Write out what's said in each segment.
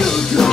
you go.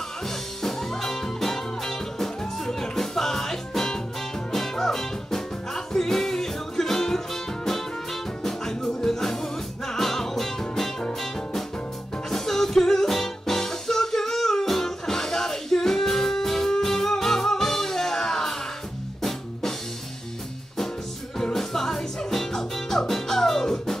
Valeu!